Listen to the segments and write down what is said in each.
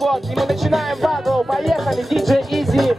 Вот, и мы начинаем батл. Поехали, диджей Изи.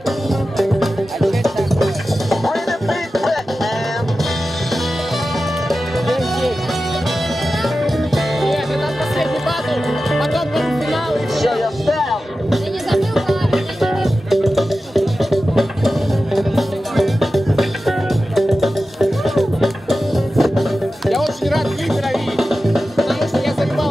Нет, это последний батл, потом полуфинал и Show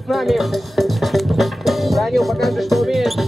с нами. Данил, покажи, что умеешь.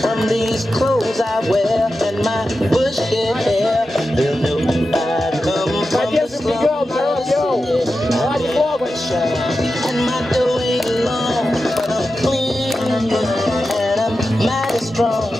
From these clothes I wear and my bushy hair, they'll know I come from the slum of the city. I get pressure and my dough ain't long, but I'm clean and I'm mighty strong.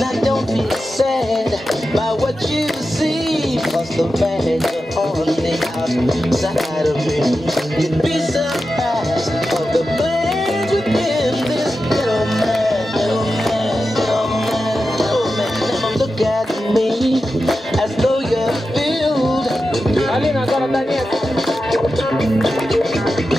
Now don't be sad by what you see, cause the bags are on the outside of me. You'd be surprised. me as though you're filled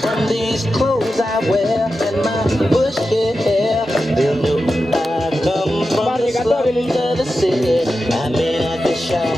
From these clothes I wear and my bushy hair, they'll know I come from the slums of the city. I'm in at the shop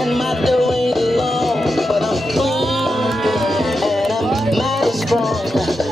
and my dough ain't long, but I'm clean and I'm mighty strong.